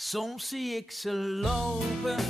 Soms zie ik ze lopen,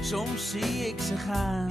soms zie ik ze gaan.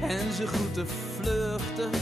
En ze groeten vluchtig,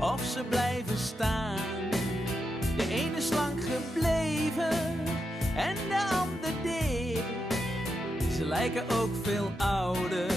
of ze blijven staan. De ene is lang gebleven en de ander dik. Ze lijken ook veel ouder,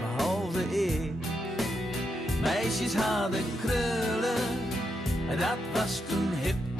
behalve ik. Meisjes hadden krullen, dat was toen hip.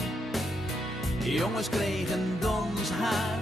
Jongens kregen dons haar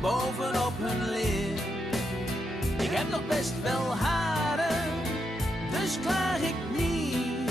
bovenop hun lip. Ik heb nog best wel haren, dus klaag ik niet.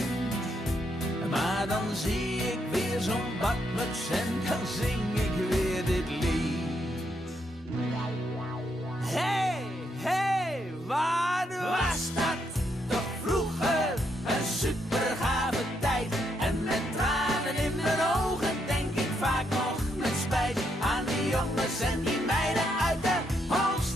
Maar dan zie ik weer zo'n badmuts en dan zing ik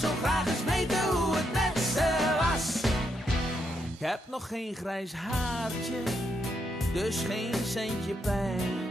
zo graag eens weten hoe het met ze was. Ik heb nog geen grijs haartje, dus geen centje pijn.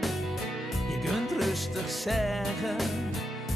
Je kunt rustig zeggen,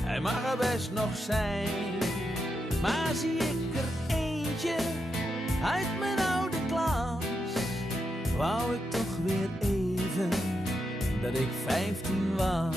hij mag er best nog zijn. Maar zie ik er eentje uit mijn oude klas, wou ik toch weer even dat ik vijftien was.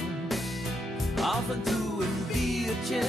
Af en toe een biertje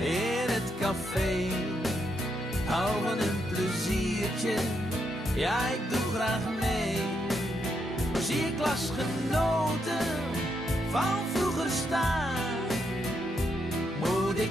in het café. Hou van een pleziertje, ja ik doe graag mee. Zie ik klasgenoten van vroeger staan, moet ik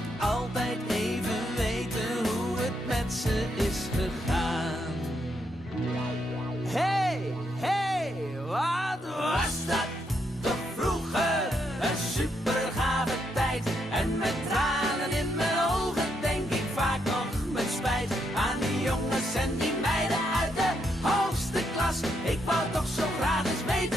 Ik wou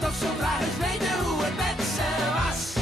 Toch zo graag eens weten hoe het met ze was.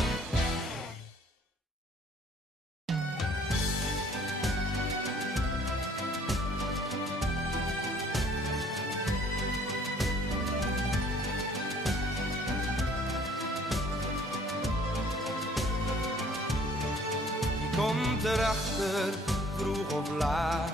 Je komt erachter, vroeg of laat.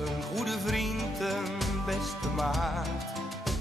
Een goede vriend, een beste maat.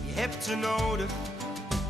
Je hebt ze nodig,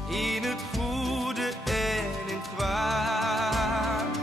in het goede en in het kwaad.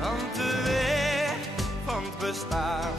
Want de weg van het bestaan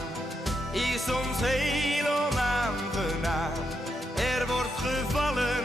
is soms heel onaangenaam. Er wordt gevallen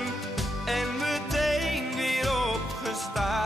en meteen weer opgestaan.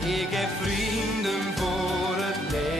Ik heb vrienden voor het leven.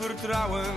Vertrouwen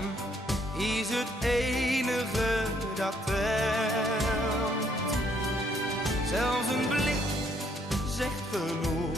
is het enige dat telt. Zelfs een blik zegt genoeg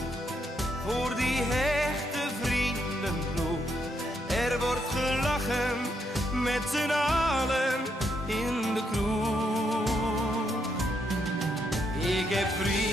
voor die hechte vriendenploeg. Er wordt gelachen met z'n allen in de kroeg. Ik heb vrienden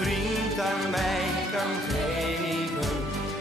vriend aan mij kan geven,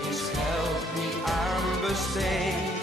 is geld niet aan besteed.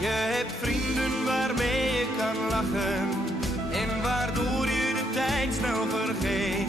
Je hebt vrienden waarmee je kan lachen en waardoor je de tijd snel vergeet.